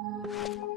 you